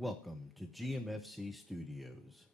Welcome to GMFC Studios,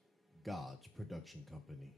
God's production company.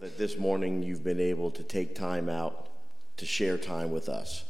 that this morning you've been able to take time out to share time with us.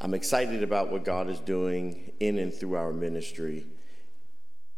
I'm excited about what God is doing in and through our ministry.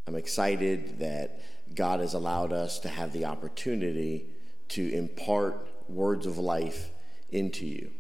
I'm excited that God has allowed us to have the opportunity to impart words of life into you.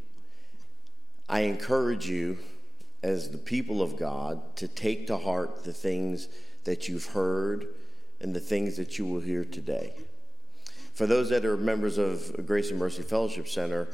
I encourage you, as the people of God, to take to heart the things that you've heard and the things that you will hear today. For those that are members of Grace and Mercy Fellowship Center,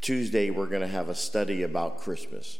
Tuesday we're going to have a study about Christmas.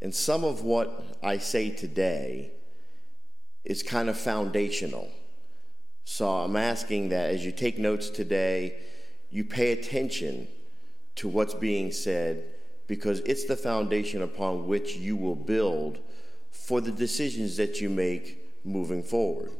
And some of what I say today is kind of foundational. So I'm asking that as you take notes today, you pay attention to what's being said because it's the foundation upon which you will build for the decisions that you make moving forward.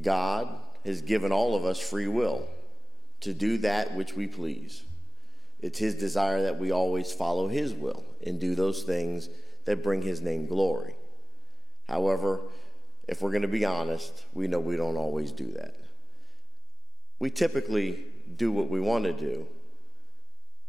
God has given all of us free will to do that which we please. It's His desire that we always follow His will and do those things that bring His name glory. However, if we're going to be honest, we know we don't always do that. We typically do what we want to do,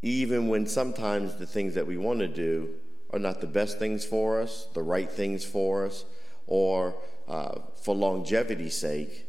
even when sometimes the things that we want to do are not the best things for us, the right things for us, or uh, for longevity's sake,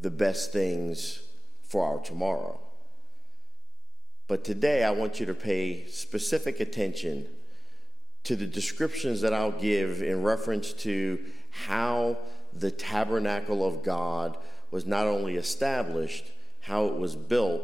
the best things for our tomorrow. But today, I want you to pay specific attention to the descriptions that I'll give in reference to how the tabernacle of God was not only established, how it was built,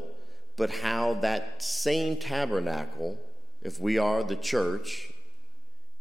but how that same tabernacle, if we are the church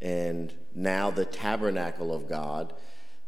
and now the tabernacle of God,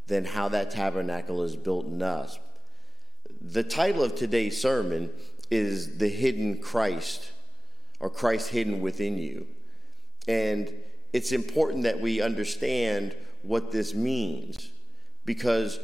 then how that tabernacle is built in us. The title of today's sermon is The Hidden Christ, or Christ Hidden Within You. And it's important that we understand what this means because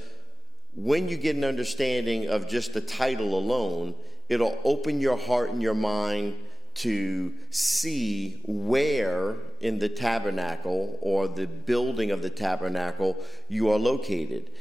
when you get an understanding of just the title alone, it'll open your heart and your mind to see where in the tabernacle or the building of the tabernacle you are located.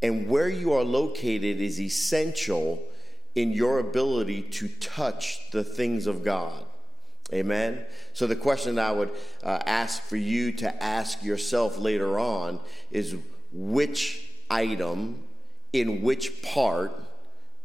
And where you are located is essential in your ability to touch the things of God. Amen. So, the question I would uh, ask for you to ask yourself later on is which item in which part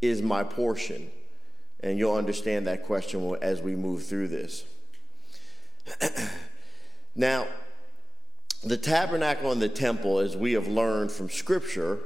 is my portion? And you'll understand that question as we move through this. now, the tabernacle and the temple, as we have learned from Scripture,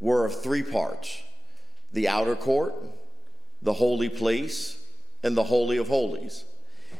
were of three parts the outer court, the holy place, and the Holy of Holies.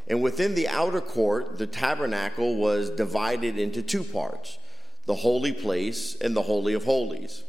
And within the outer court, the tabernacle was divided into two parts the holy place and the Holy of Holies.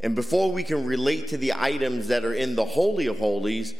And before we can relate to the items that are in the Holy of Holies,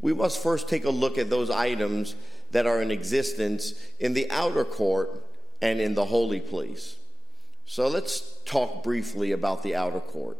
we must first take a look at those items that are in existence in the outer court and in the holy place. So let's talk briefly about the outer court.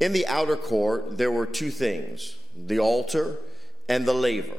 In the outer court, there were two things the altar and the laver.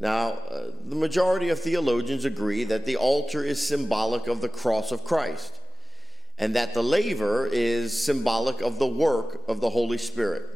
Now, uh, the majority of theologians agree that the altar is symbolic of the cross of Christ and that the laver is symbolic of the work of the Holy Spirit.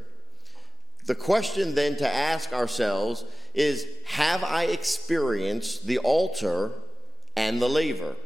The question then to ask ourselves is Have I experienced the altar and the laver?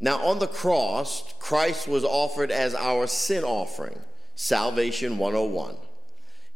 Now, on the cross, Christ was offered as our sin offering, Salvation 101.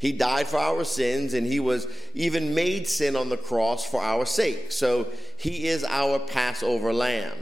He died for our sins, and he was even made sin on the cross for our sake. So he is our Passover lamb.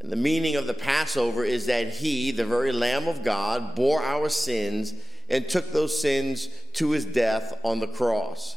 And the meaning of the Passover is that he, the very Lamb of God, bore our sins and took those sins to his death on the cross.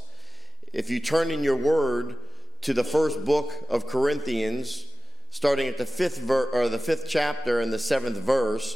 If you turn in your word to the first book of Corinthians, starting at the fifth ver- or the fifth chapter and the seventh verse,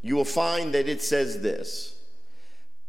you will find that it says this.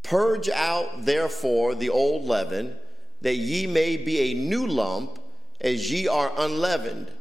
Purge out, therefore, the old leaven, that ye may be a new lump, as ye are unleavened.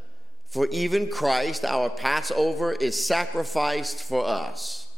For even Christ, our Passover, is sacrificed for us.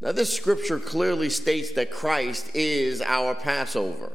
Now, this scripture clearly states that Christ is our Passover.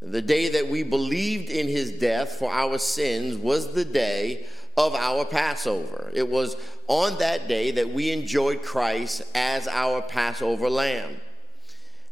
The day that we believed in his death for our sins was the day of our Passover. It was on that day that we enjoyed Christ as our Passover lamb.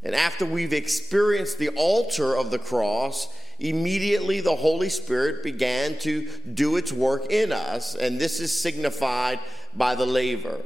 And after we've experienced the altar of the cross, immediately the Holy Spirit began to do its work in us, and this is signified by the laver.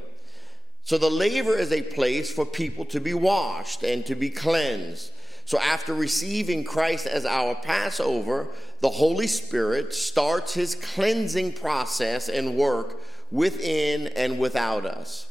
So, the laver is a place for people to be washed and to be cleansed. So, after receiving Christ as our Passover, the Holy Spirit starts his cleansing process and work within and without us.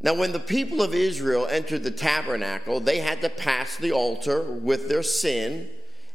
Now, when the people of Israel entered the tabernacle, they had to pass the altar with their sin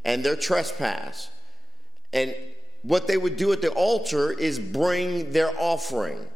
and their trespass. And what they would do at the altar is bring their offering.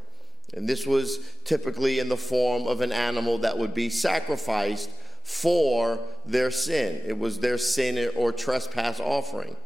And this was typically in the form of an animal that would be sacrificed for their sin. It was their sin or trespass offering.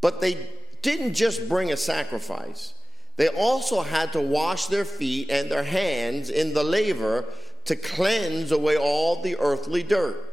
But they didn't just bring a sacrifice, they also had to wash their feet and their hands in the laver to cleanse away all the earthly dirt.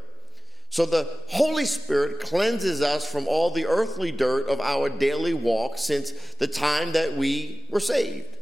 So the Holy Spirit cleanses us from all the earthly dirt of our daily walk since the time that we were saved.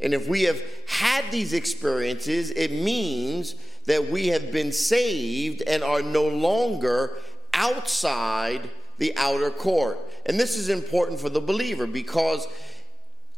And if we have had these experiences, it means that we have been saved and are no longer outside the outer court. And this is important for the believer because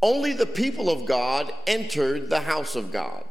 only the people of God entered the house of God.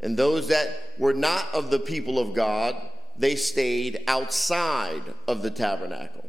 And those that were not of the people of God, they stayed outside of the tabernacle.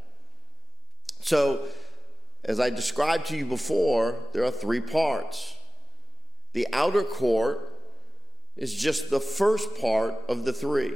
So, as I described to you before, there are three parts. The outer court is just the first part of the three.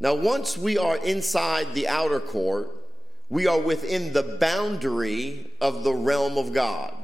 Now, once we are inside the outer court, we are within the boundary of the realm of God.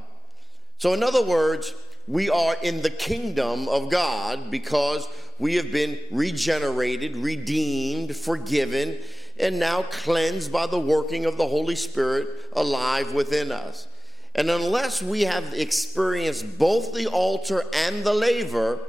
So, in other words, we are in the kingdom of God because we have been regenerated, redeemed, forgiven, and now cleansed by the working of the Holy Spirit alive within us. And unless we have experienced both the altar and the laver,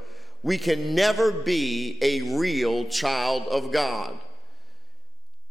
we can never be a real child of God.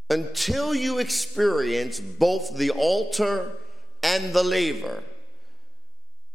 Until you experience both the altar and the laver,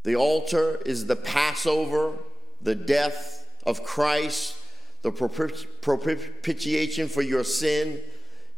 the altar is the Passover, the death of Christ, the propitiation for your sin,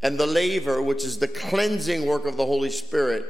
and the laver, which is the cleansing work of the Holy Spirit.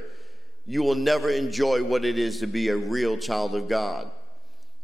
You will never enjoy what it is to be a real child of God.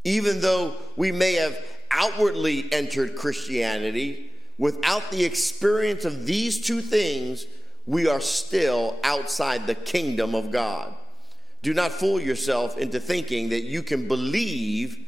Even though we may have outwardly entered Christianity, without the experience of these two things, we are still outside the kingdom of God. Do not fool yourself into thinking that you can believe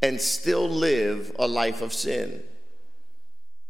and still live a life of sin.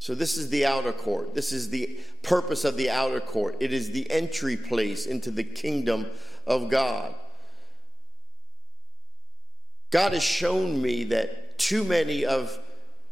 So, this is the outer court. This is the purpose of the outer court. It is the entry place into the kingdom of God. God has shown me that too many of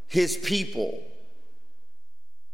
his people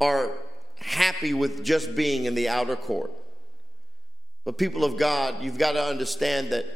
are happy with just being in the outer court. But, people of God, you've got to understand that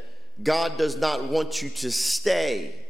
God does not want you to stay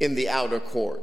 in the outer court.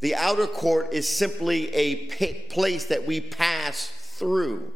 The outer court is simply a place that we pass through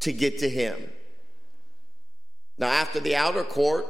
to get to Him. Now, after the outer court,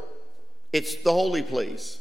it's the holy place.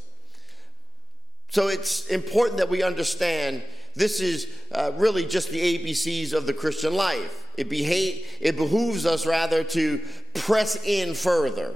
So it's important that we understand this is uh, really just the ABCs of the Christian life. It, it behooves us rather to press in further,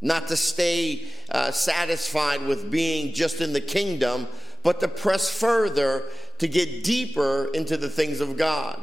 not to stay uh, satisfied with being just in the kingdom, but to press further to get deeper into the things of God.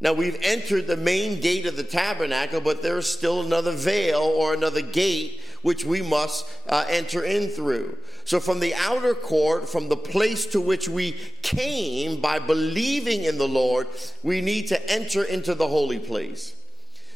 Now, we've entered the main gate of the tabernacle, but there's still another veil or another gate which we must uh, enter in through. So, from the outer court, from the place to which we came by believing in the Lord, we need to enter into the holy place.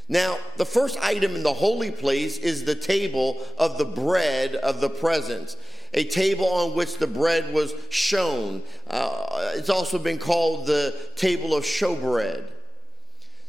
Now, the first item in the holy place is the table of the bread of the presence a table on which the bread was shown. Uh, it's also been called the table of showbread.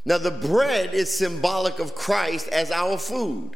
Now, the bread is symbolic of Christ as our food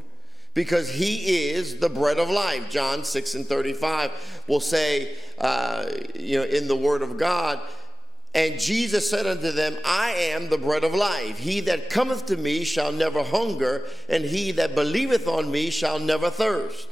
because he is the bread of life. John 6 and 35 will say, uh, you know, in the word of God, and Jesus said unto them, I am the bread of life. He that cometh to me shall never hunger, and he that believeth on me shall never thirst.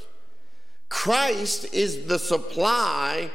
Christ is the supply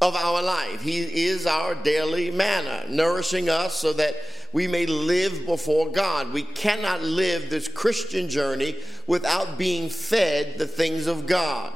of our life. He is our daily manna, nourishing us so that we may live before God. We cannot live this Christian journey without being fed the things of God.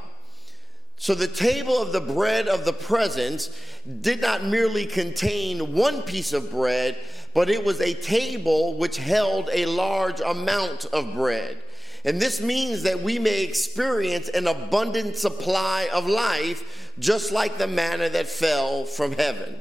So the table of the bread of the presence did not merely contain one piece of bread, but it was a table which held a large amount of bread. And this means that we may experience an abundant supply of life, just like the manna that fell from heaven.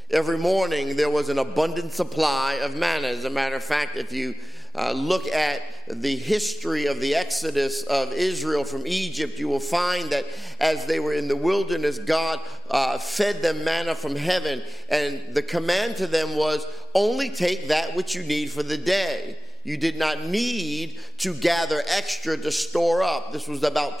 Every morning there was an abundant supply of manna. As a matter of fact, if you uh, look at the history of the exodus of Israel from Egypt, you will find that as they were in the wilderness, God uh, fed them manna from heaven. And the command to them was only take that which you need for the day. You did not need to gather extra to store up. This was about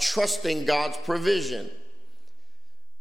trusting God's provision.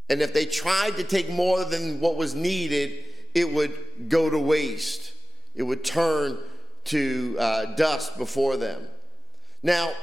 And if they tried to take more than what was needed, it would go to waste. It would turn to uh, dust before them. Now,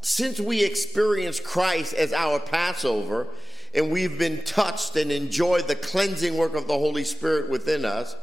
since we experience Christ as our Passover, and we've been touched and enjoyed the cleansing work of the Holy Spirit within us,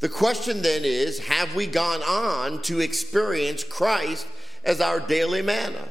the question then is have we gone on to experience Christ as our daily manna?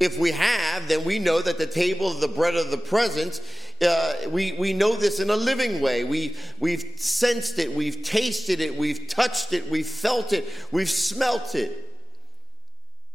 If we have, then we know that the table of the bread of the presence, uh, we, we know this in a living way. We, we've sensed it, we've tasted it, we've touched it, we've felt it, we've smelt it.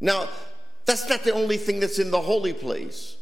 Now, that's not the only thing that's in the holy place.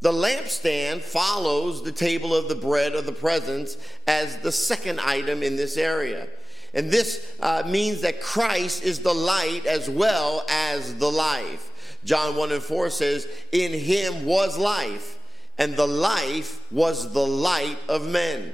The lampstand follows the table of the bread of the presence as the second item in this area. And this uh, means that Christ is the light as well as the life. John 1 and 4 says, In him was life, and the life was the light of men.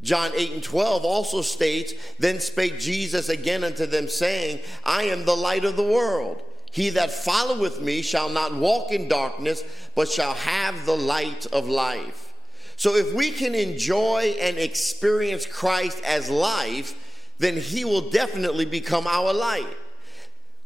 John 8 and 12 also states, Then spake Jesus again unto them, saying, I am the light of the world. He that followeth me shall not walk in darkness, but shall have the light of life. So if we can enjoy and experience Christ as life, then he will definitely become our light.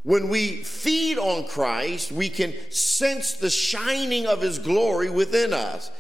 When we feed on Christ, we can sense the shining of his glory within us,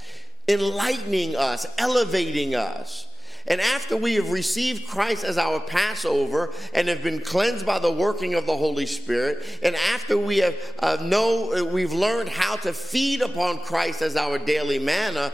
enlightening us, elevating us. And after we have received Christ as our Passover and have been cleansed by the working of the Holy Spirit, and after we have uh, know uh, we've learned how to feed upon Christ as our daily manna,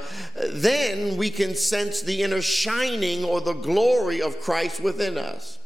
then we can sense the inner shining or the glory of Christ within us.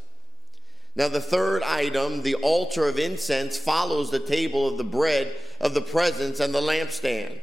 Now, the third item, the altar of incense, follows the table of the bread of the presence and the lampstand.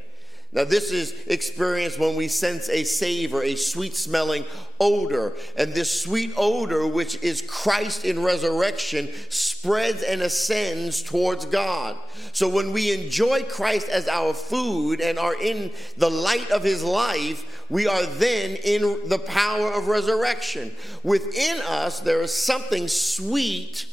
Now, this is experienced when we sense a savor, a sweet smelling odor. And this sweet odor, which is Christ in resurrection, spreads and ascends towards God. So, when we enjoy Christ as our food and are in the light of his life, we are then in the power of resurrection. Within us, there is something sweet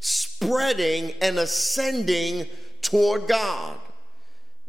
spreading and ascending toward God.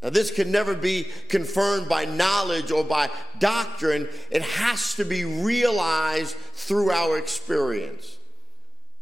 Now, this can never be confirmed by knowledge or by doctrine. It has to be realized through our experience.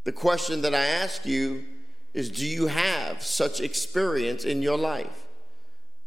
The question that I ask you is Do you have such experience in your life?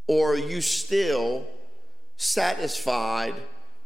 Or are you still satisfied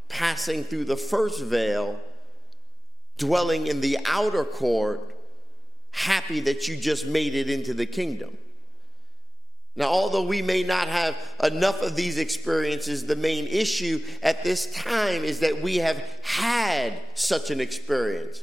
passing through the first veil, dwelling in the outer court, happy that you just made it into the kingdom? Now, although we may not have enough of these experiences, the main issue at this time is that we have had such an experience.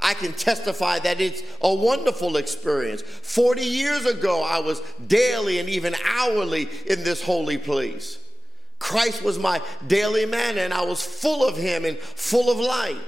I can testify that it's a wonderful experience. 40 years ago, I was daily and even hourly in this holy place. Christ was my daily manna, and I was full of Him and full of light.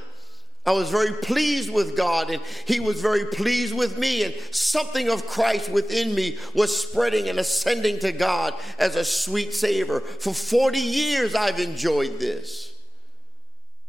I was very pleased with God, and He was very pleased with me, and something of Christ within me was spreading and ascending to God as a sweet savor. For 40 years, I've enjoyed this.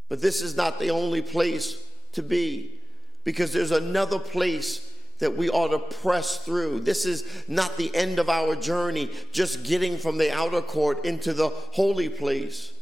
But this is not the only place to be, because there's another place that we ought to press through. This is not the end of our journey, just getting from the outer court into the holy place.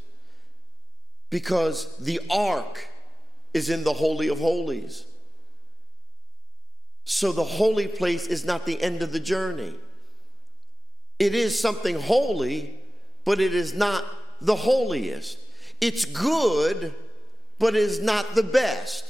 Because the ark is in the Holy of Holies. So the holy place is not the end of the journey. It is something holy, but it is not the holiest. It's good, but it is not the best.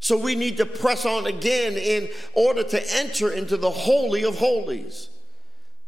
So we need to press on again in order to enter into the Holy of Holies.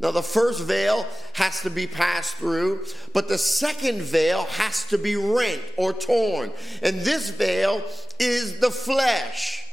Now, the first veil has to be passed through, but the second veil has to be rent or torn. And this veil is the flesh.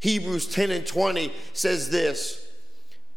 Hebrews 10 and 20 says this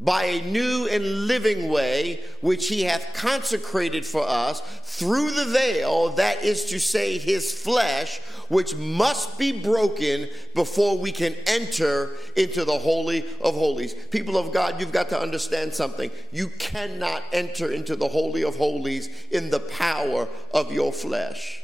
by a new and living way which he hath consecrated for us through the veil, that is to say, his flesh, which must be broken before we can enter into the Holy of Holies. People of God, you've got to understand something. You cannot enter into the Holy of Holies in the power of your flesh.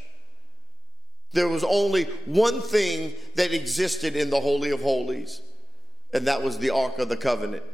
There was only one thing that existed in the Holy of Holies, and that was the Ark of the Covenant.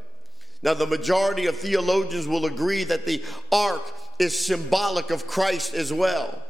Now, the majority of theologians will agree that the ark is symbolic of Christ as well.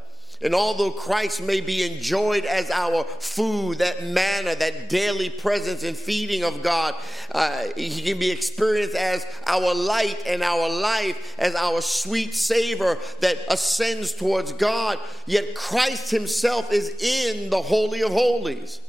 And although Christ may be enjoyed as our food, that manna, that daily presence and feeding of God, uh, he can be experienced as our light and our life, as our sweet savor that ascends towards God. Yet Christ himself is in the Holy of Holies.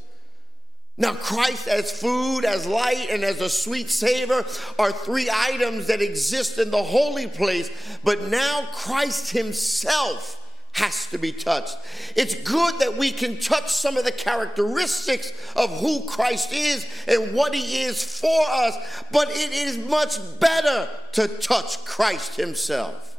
Now, Christ as food, as light, and as a sweet savor are three items that exist in the holy place, but now Christ Himself has to be touched. It's good that we can touch some of the characteristics of who Christ is and what He is for us, but it is much better to touch Christ Himself.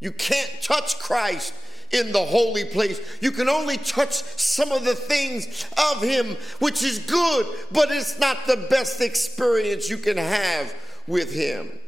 You can't touch Christ in the holy place. You can only touch some of the things of Him, which is good, but it's not the best experience you can have with Him.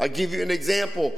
I'll give you an example.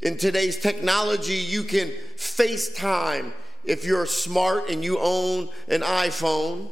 In today's technology, you can FaceTime. If you're smart and you own an iPhone,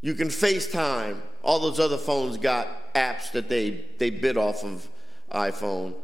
you can FaceTime. All those other phones got apps that they, they bid off of iPhone.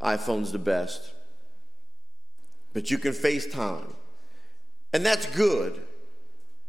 iPhone's the best but you can FaceTime. And that's good.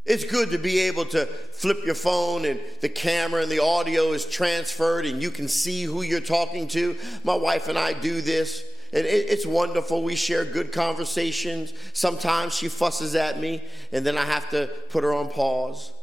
It's good to be able to flip your phone and the camera and the audio is transferred and you can see who you're talking to. My wife and I do this. And it's wonderful. We share good conversations. Sometimes she fusses at me, and then I have to put her on pause.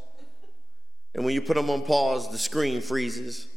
And when you put them on pause, the screen freezes.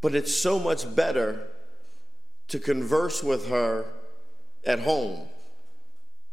But it's so much better to converse with her at home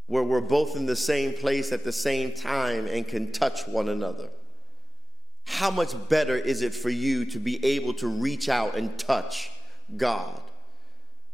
where we're both in the same place at the same time and can touch one another. How much better is it for you to be able to reach out and touch God?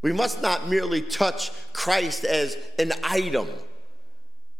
We must not merely touch Christ as an item,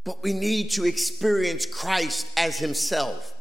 but we need to experience Christ as Himself.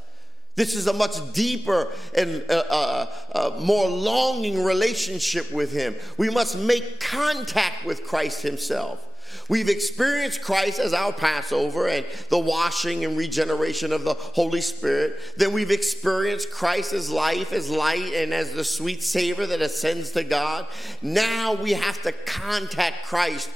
This is a much deeper and uh, uh, uh, more longing relationship with Him. We must make contact with Christ Himself. We've experienced Christ as our Passover and the washing and regeneration of the Holy Spirit. Then we've experienced Christ as life, as light, and as the sweet savor that ascends to God. Now we have to contact Christ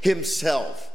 Himself.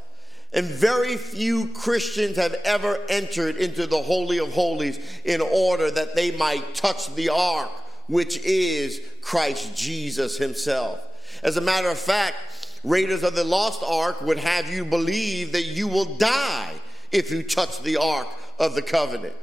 And very few Christians have ever entered into the Holy of Holies in order that they might touch the ark, which is Christ Jesus himself. As a matter of fact, Raiders of the Lost Ark would have you believe that you will die if you touch the ark of the covenant.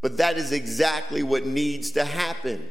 But that is exactly what needs to happen.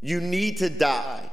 You need to die.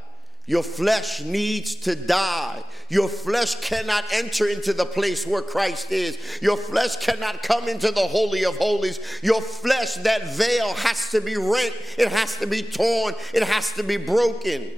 Your flesh needs to die. Your flesh cannot enter into the place where Christ is. Your flesh cannot come into the Holy of Holies. Your flesh, that veil, has to be rent, it has to be torn, it has to be broken.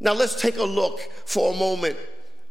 Now, let's take a look for a moment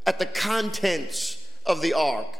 at the contents of the ark.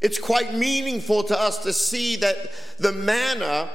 It's quite meaningful to us to see that the manna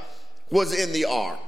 was in the ark.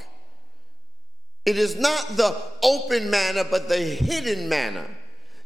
It is not the open manna, but the hidden manna.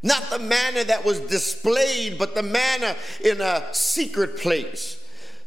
Not the manna that was displayed, but the manna in a secret place.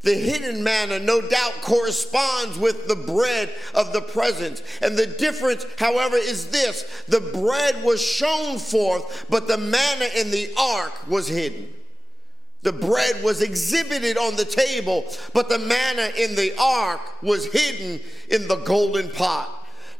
The hidden manna, no doubt, corresponds with the bread of the presence. And the difference, however, is this the bread was shown forth, but the manna in the ark was hidden. The bread was exhibited on the table, but the manna in the ark was hidden in the golden pot.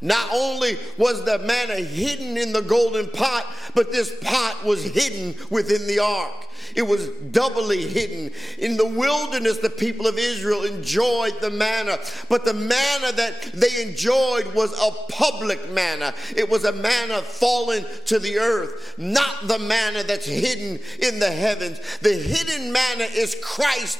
Not only was the manna hidden in the golden pot, but this pot was hidden within the ark. It was doubly hidden. In the wilderness, the people of Israel enjoyed the manna, but the manna that they enjoyed was a public manna. It was a manna fallen to the earth, not the manna that's hidden in the heavens. The hidden manna is Christ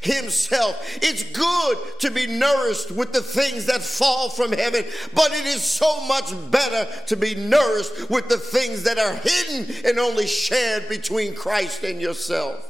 Himself. It's good to be nourished with the things that fall from heaven, but it is so much better to be nourished with the things that are hidden and only shared between Christ and yourself yourself.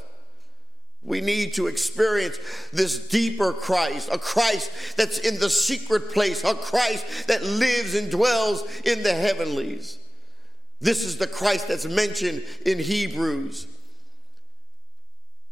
We need to experience this deeper Christ, a Christ that's in the secret place, a Christ that lives and dwells in the heavenlies. This is the Christ that's mentioned in Hebrews.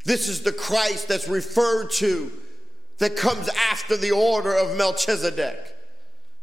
This is the Christ that's referred to that comes after the order of Melchizedek,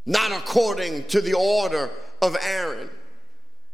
not according to the order of Aaron.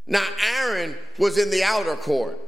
Now, Aaron was in the outer court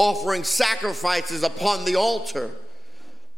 offering sacrifices upon the altar.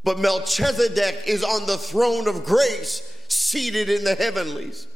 But Melchizedek is on the throne of grace, seated in the heavenlies.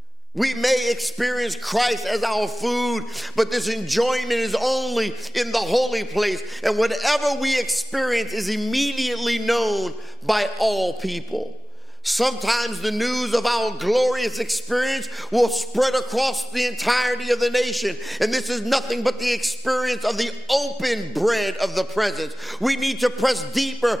We may experience Christ as our food, but this enjoyment is only in the holy place. And whatever we experience is immediately known by all people. Sometimes the news of our glorious experience will spread across the entirety of the nation. And this is nothing but the experience of the open bread of the presence. We need to press deeper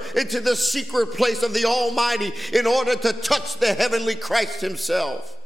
into the secret place of the Almighty in order to touch the heavenly Christ Himself.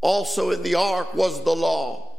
Also in the ark was the law,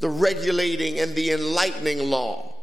the regulating and the enlightening law.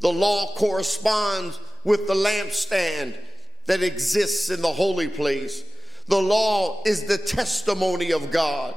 The law corresponds with the lampstand that exists in the holy place. The law is the testimony of God.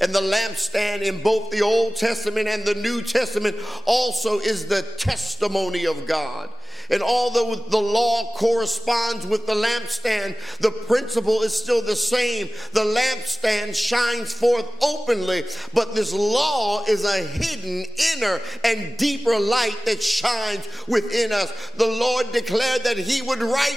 And the lampstand in both the Old Testament and the New Testament also is the testimony of God. And although the law corresponds with the lampstand, the principle is still the same. The lampstand shines forth openly, but this law is a hidden inner and deeper light that shines within us. The Lord declared that He would write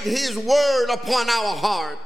His word upon our heart.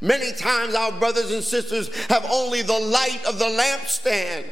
Many times, our brothers and sisters have only the light of the lampstand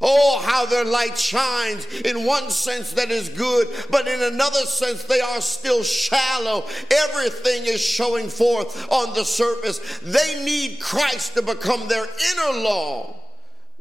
Oh, how their light shines. In one sense, that is good, but in another sense, they are still shallow. Everything is showing forth on the surface. They need Christ to become their inner law.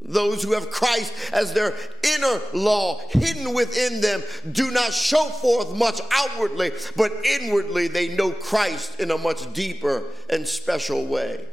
Those who have Christ as their inner law hidden within them do not show forth much outwardly, but inwardly they know Christ in a much deeper and special way.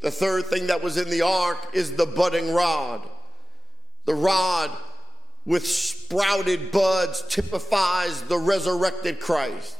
The third thing that was in the ark is the budding rod. The rod with sprouted buds typifies the resurrected Christ.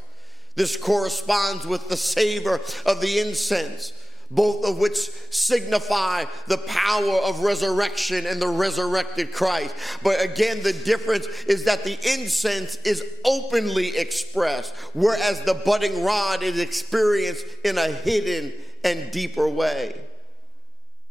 This corresponds with the savor of the incense, both of which signify the power of resurrection and the resurrected Christ. But again, the difference is that the incense is openly expressed, whereas the budding rod is experienced in a hidden and deeper way.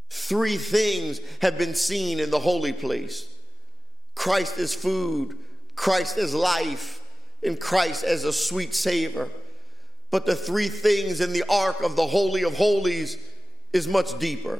Three things have been seen in the holy place Christ as food, Christ as life, and Christ as a sweet savor. But the three things in the ark of the Holy of Holies is much deeper.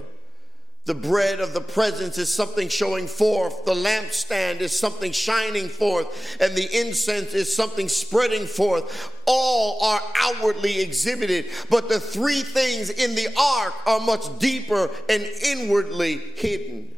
The bread of the presence is something showing forth. The lampstand is something shining forth. And the incense is something spreading forth. All are outwardly exhibited. But the three things in the ark are much deeper and inwardly hidden.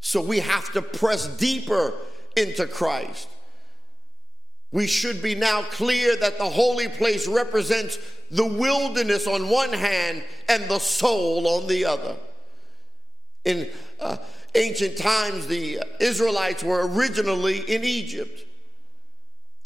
So we have to press deeper into Christ. We should be now clear that the holy place represents the wilderness on one hand and the soul on the other. In uh, ancient times, the Israelites were originally in Egypt.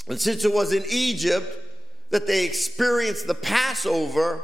And since it was in Egypt that they experienced the Passover,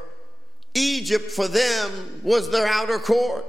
Egypt for them was their outer court.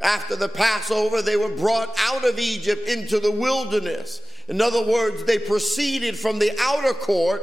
After the Passover, they were brought out of Egypt into the wilderness. In other words, they proceeded from the outer court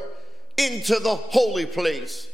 into the holy place.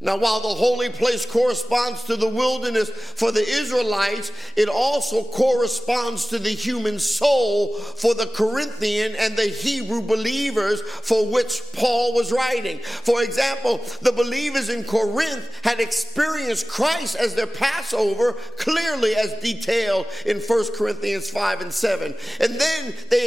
Now, while the holy place corresponds to the wilderness for the Israelites, it also corresponds to the human soul for the Corinthian and the Hebrew believers for which Paul was writing. For example, the believers in Corinth had experienced Christ as their Passover, clearly as detailed in 1 Corinthians 5 and 7. And then they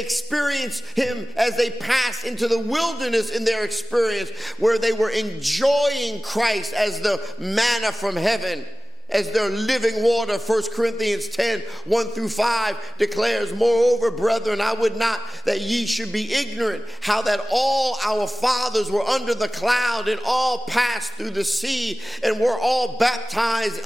experienced him as they passed into the wilderness in their experience, where they were enjoying Christ Christ as the manna from heaven as their living water. 1 Corinthians 10 1 through 5 declares, Moreover, brethren, I would not that ye should be ignorant how that all our fathers were under the cloud and all passed through the sea and were all baptized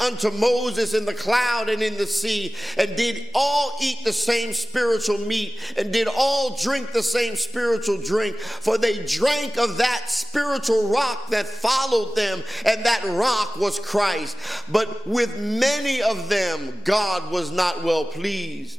unto Moses in the cloud and in the sea and did all eat the same spiritual meat and did all drink the same spiritual drink. For they drank of that spiritual rock that followed them, and that rock was Christ. But with many of them God was not well pleased,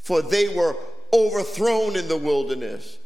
for they were overthrown in the wilderness.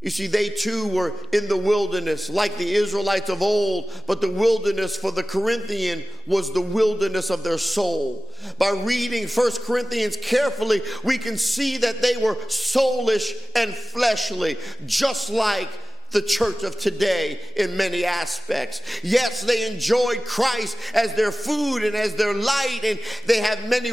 You see, they too were in the wilderness like the Israelites of old, but the wilderness for the Corinthian was the wilderness of their soul. By reading First Corinthians carefully, we can see that they were soulish and fleshly, just like the church of today in many aspects. Yes, they enjoyed Christ as their food and as their light, and they have many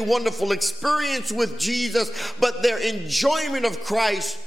wonderful experiences with Jesus, but their enjoyment of Christ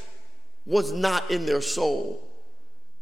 was not in their soul.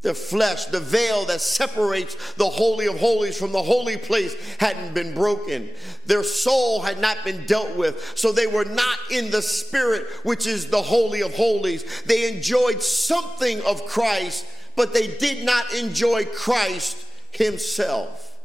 Their flesh, the veil that separates the Holy of Holies from the holy place, hadn't been broken. Their soul had not been dealt with. So they were not in the spirit, which is the Holy of Holies. They enjoyed something of Christ, but they did not enjoy Christ himself.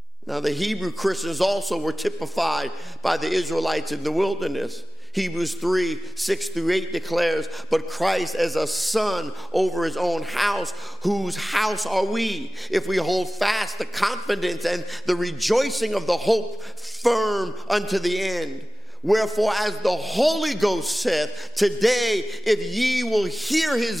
Now, the Hebrew Christians also were typified by the Israelites in the wilderness. Hebrews 3 6 through 8 declares, But Christ as a son over his own house, whose house are we? If we hold fast the confidence and the rejoicing of the hope firm unto the end. Wherefore, as the Holy Ghost saith, today, if ye will hear his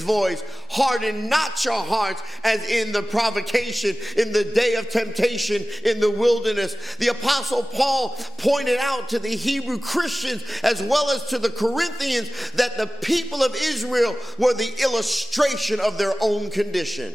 voice, harden not your hearts as in the provocation, in the day of temptation in the wilderness. The Apostle Paul pointed out to the Hebrew Christians as well as to the Corinthians that the people of Israel were the illustration of their own condition.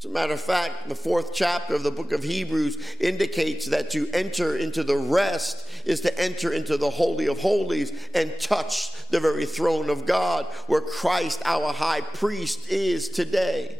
As a matter of fact, the fourth chapter of the book of Hebrews indicates that to enter into the rest is to enter into the Holy of Holies and touch the very throne of God where Christ, our high priest, is today.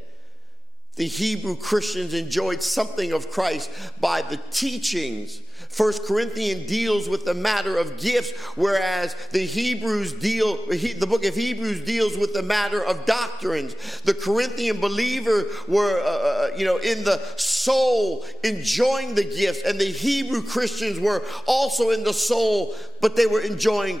The Hebrew Christians enjoyed something of Christ by the teachings First Corinthians deals with the matter of gifts, whereas the Hebrews deal, the book of Hebrews deals with the matter of doctrines. The Corinthian believer were, uh, uh, you know, in the soul enjoying the gifts, and the Hebrew Christians were also in the soul, but they were enjoying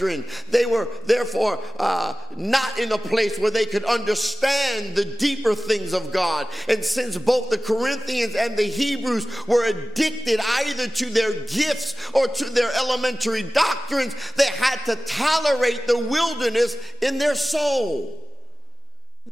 doctrine. They were therefore uh, not in a place where they could understand the deeper things of God. And since both the Corinthians and the Hebrews were addicted either to their gifts or to their elementary doctrines, they had to tolerate the wilderness in their soul.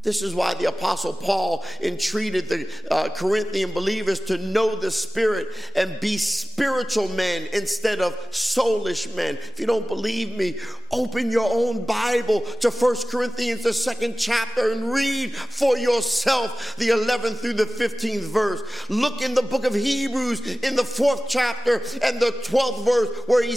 This is why the Apostle Paul entreated the uh, Corinthian believers to know the Spirit and be spiritual men instead of soulish men. If you don't believe me, open your own Bible to First Corinthians, the second chapter, and read for yourself the 11th through the 15th verse. Look in the book of Hebrews in the fourth chapter and the 12th verse, where he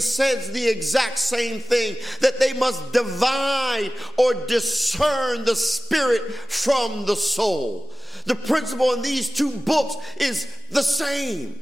says the exact same thing that they must divide or discern the Spirit from the soul. The principle in these two books is the same.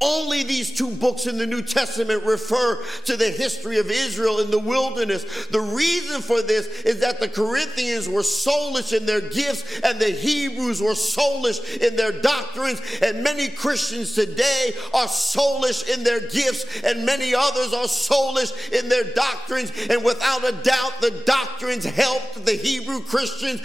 Only these two books in the New Testament refer to the history of Israel in the wilderness. The reason for this is that the Corinthians were soulish in their gifts and the Hebrews were soulish in their doctrines. And many Christians today are soulish in their gifts and many others are soulish in their doctrines. And without a doubt, the doctrines helped the Hebrew Christians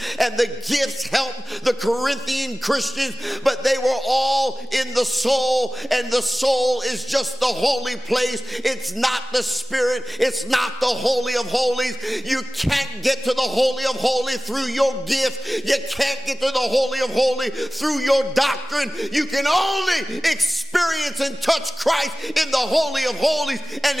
and the gifts helped the Corinthian Christians, but they were all in the soul and the the soul is just the holy place. It's not the spirit. It's not the holy of holies. You can't get to the holy of holies through your gift. You can't get to the holy of holies through your doctrine. You can only experience and touch Christ in the holy of holies and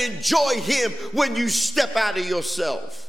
enjoy him when you step out of yourself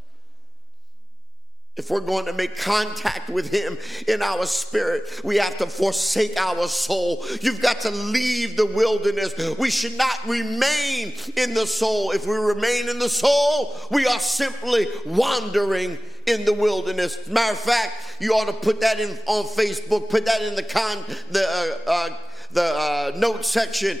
if we're going to make contact with him in our spirit, we have to forsake our soul. You've got to leave the wilderness. We should not remain in the soul. If we remain in the soul, we are simply wandering in the wilderness. Matter of fact, you ought to put that in on Facebook, put that in the con the uh, uh, the uh, note section.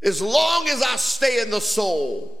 As long as I stay in the soul,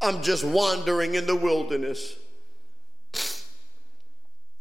I'm just wandering in the wilderness.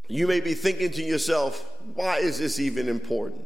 You may be thinking to yourself, why is this even important?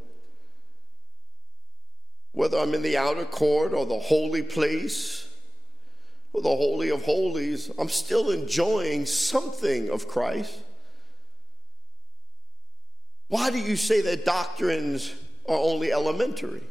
Whether I'm in the outer court or the holy place or the Holy of Holies, I'm still enjoying something of Christ. Why do you say that doctrines are only elementary?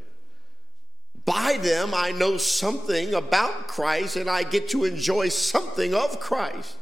By them, I know something about Christ and I get to enjoy something of Christ.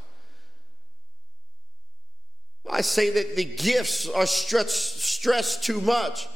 I say that the gifts are stretched, stressed too much.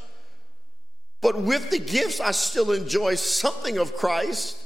But with the gifts, I still enjoy something of Christ.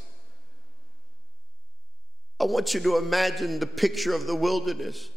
I want you to imagine the picture of the wilderness.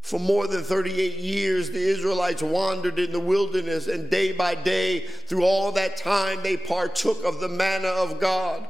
For more than 38 years, the Israelites wandered in the wilderness, and day by day, through all that time, they partook of the manna of God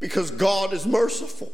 because God is merciful.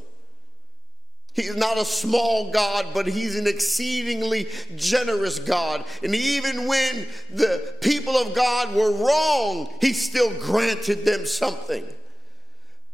He's not a small God, but he's an exceedingly generous God. And even when the people of God were wrong, he still granted them something.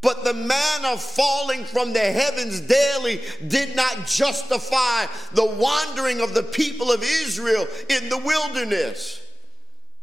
But the manna falling from the heavens daily did not justify the wandering of the people of Israel in the wilderness.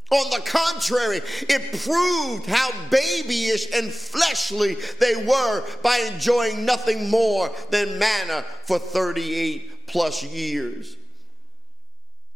On the contrary, it proved how babyish and fleshly they were by enjoying nothing more than manna for 38 plus years.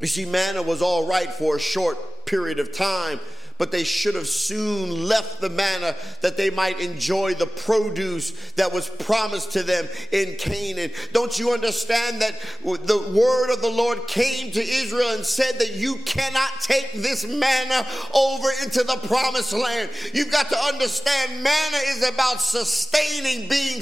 You see, manna was all right for a short period of time but they should have soon left the manna that they might enjoy the produce that was promised to them in Canaan. Don't you understand that the word of the Lord came to Israel and said that you cannot take this manna over into the promised land? You've got to understand manna is about sustaining, being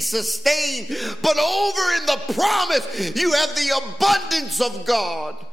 sustained, but over in the promise, you have the abundance of God.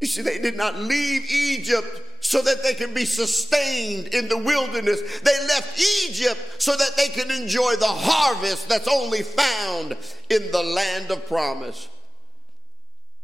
You see, they did not leave Egypt so that they can be sustained in the wilderness. They left Egypt so that they can enjoy the harvest that's only found in the land of promise.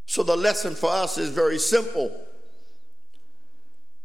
So the lesson for us is very simple.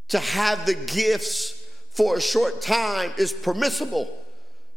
To have the gifts for a short time is permissible,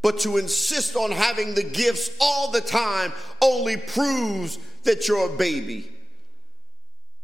but to insist on having the gifts all the time only proves that you're a baby.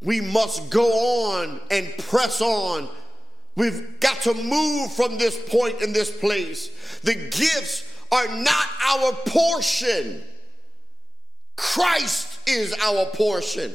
We must go on and press on. We've got to move from this point in this place. The gifts are not our portion. Christ is our portion.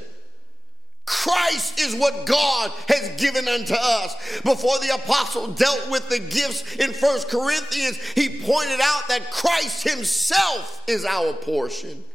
Christ is what God has given unto us. Before the apostle dealt with the gifts in First Corinthians, he pointed out that Christ himself is our portion.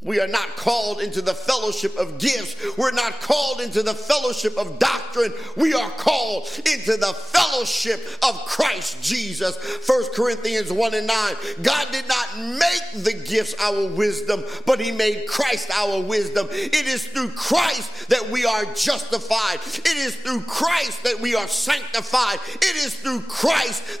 We are not called into the fellowship of gifts. We're not called into the fellowship of doctrine. We are called into the fellowship of Christ Jesus. 1 Corinthians 1 and 9. God did not make the gifts our wisdom, but He made Christ our wisdom. It is through Christ that we are justified. It is through Christ that we are sanctified. It is through Christ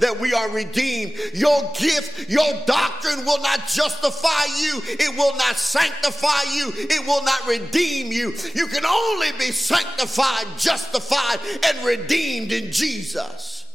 that we are redeemed. Your gift, your doctrine will not justify you, it will not sanctify sanctify you, it will not redeem you. You can only be sanctified, justified, and redeemed in Jesus.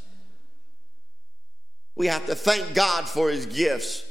We have to thank God for his gifts,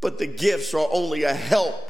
but the gifts are only a help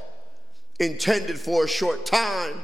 intended for a short time.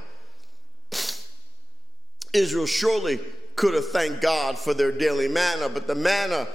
Israel surely could have thanked God for their daily manna, but the manna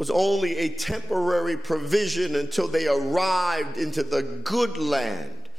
was only a temporary provision until they arrived into the good land,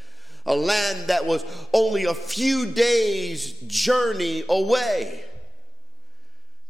a land that was only a few days' journey away.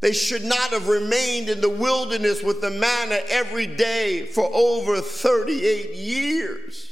They should not have remained in the wilderness with the manna every day for over 38 years.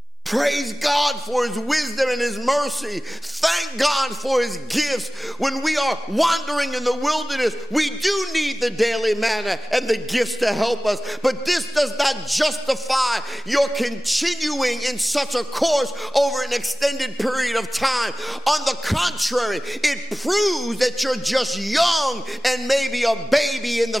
Praise God for his wisdom and his mercy. Thank God for his gifts. When we are wandering in the wilderness, we do need the daily manna and the gifts to help us. But this does not justify your continuing in such a course over an extended period of time. On the contrary, it proves that you're just young and maybe a baby in the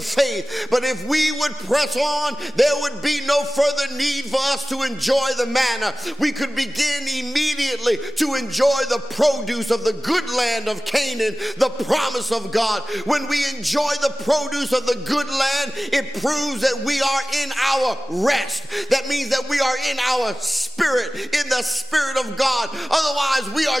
faith. But if we would press on, there would be no further need for us to enjoy the manna we could begin immediately to enjoy the produce of the good land of Canaan, the promise of God. When we enjoy the produce of the good land, it proves that we are in our rest. That means that we are in our spirit, in the spirit of God. Otherwise, we are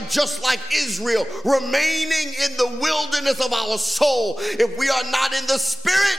just like Israel, remaining in the wilderness of our soul. If we are not in the spirit,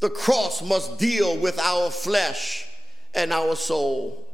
the cross must deal with our flesh and our soul.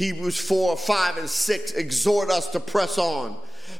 Hebrews 4, 5, and 6 exhort us to press on.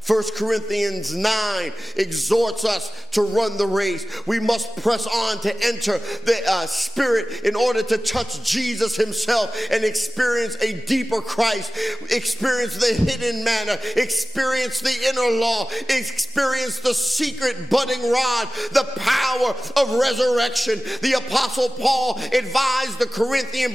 1 Corinthians 9 exhorts us to run the race. We must press on to enter the uh, Spirit in order to touch Jesus Himself and experience a deeper Christ, experience the hidden manna, experience the inner law, experience the secret budding rod, the power of resurrection. The Apostle Paul advised the Corinthian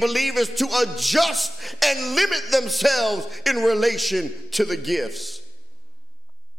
believers to adjust and limit themselves in relation to the gifts.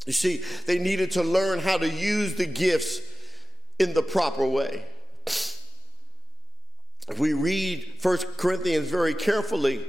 You see, they needed to learn how to use the gifts in the proper way. If we read First Corinthians very carefully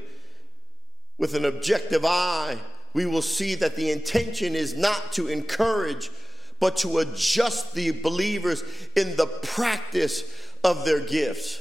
with an objective eye, we will see that the intention is not to encourage, but to adjust the believers in the practice of their gifts.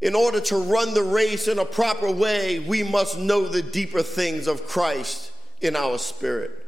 In order to run the race in a proper way, we must know the deeper things of Christ in our spirit.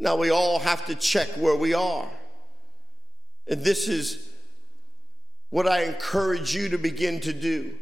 Now we all have to check where we are. And this is what I encourage you to begin to do.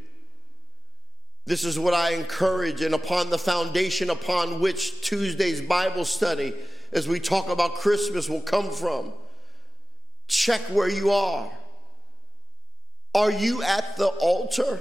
This is what I encourage, and upon the foundation upon which Tuesday's Bible study, as we talk about Christmas, will come from. Check where you are. Are you at the altar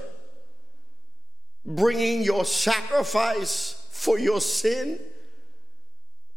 bringing your sacrifice for your sin?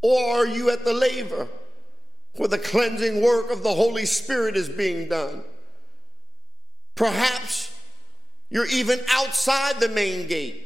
Or are you at the laver where the cleansing work of the Holy Spirit is being done? Perhaps you're even outside the main gate.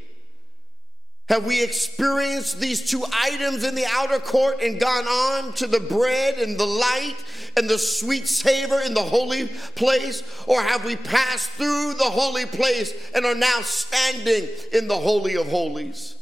Have we experienced these two items in the outer court and gone on to the bread and the light and the sweet savor in the holy place? Or have we passed through the holy place and are now standing in the Holy of Holies?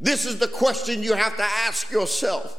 This is the question you have to ask yourself.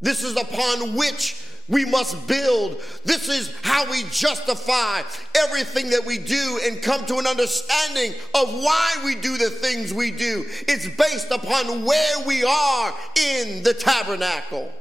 This is upon which we must build. This is how we justify everything that we do and come to an understanding of why we do the things we do. It's based upon where we are in the tabernacle.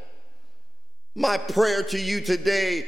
My prayer to you today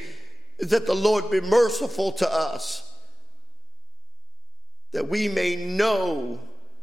is that the Lord be merciful to us, that we may know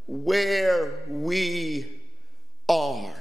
where we are.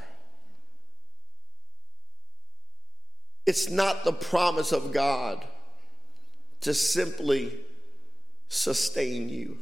It's not the promise of God to simply sustain you.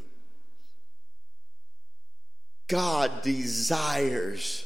God desires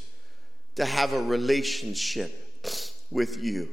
to have a relationship with you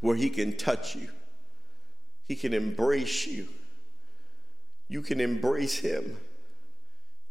where He can touch you, He can embrace you, you can embrace Him,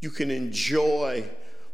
you can enjoy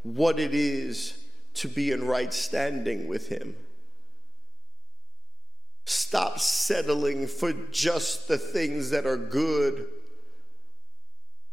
what it is to be in right standing with Him. Stop settling for just the things that are good,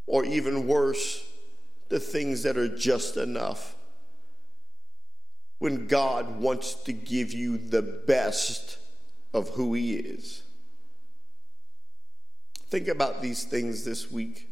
or even worse, the things that are just enough. When God wants to give you the best of who He is. Think about these things this week.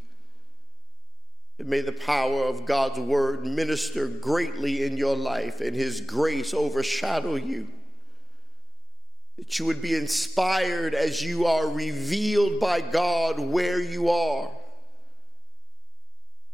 May the power of God's word minister greatly in your life and his grace overshadow you. That you would be inspired as you are revealed by God where you are.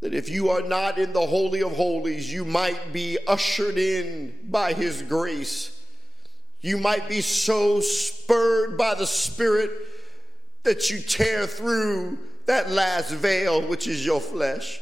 That if you are not in the Holy of Holies, you might be ushered in by his grace You might be so spurred by the Spirit that you tear through that last veil, which is your flesh,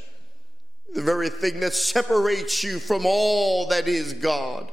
the very thing that separates you from all that is God,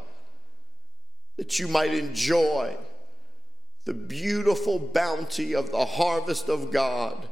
that you might enjoy the beautiful bounty of the harvest of God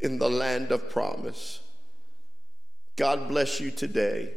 in the land of promise. God bless you today.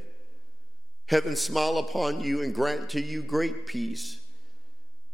Heaven smile upon you and grant to you great peace.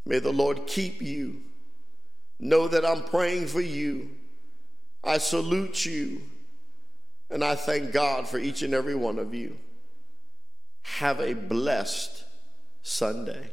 May the Lord keep you. Know that I'm praying for you. I salute you. And I thank God for each and every one of you. Have a blessed Sunday.